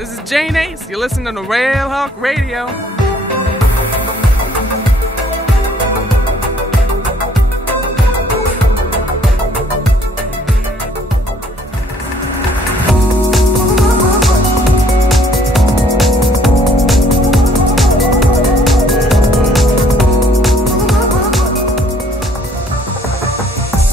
This is Jane Ace. You're listening to Rail Hawk Radio.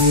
All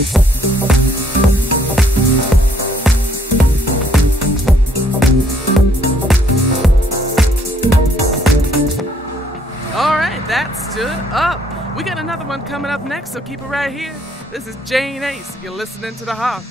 right, that stood up. We got another one coming up next, so keep it right here. This is Jane Ace. You're listening to The Hawk.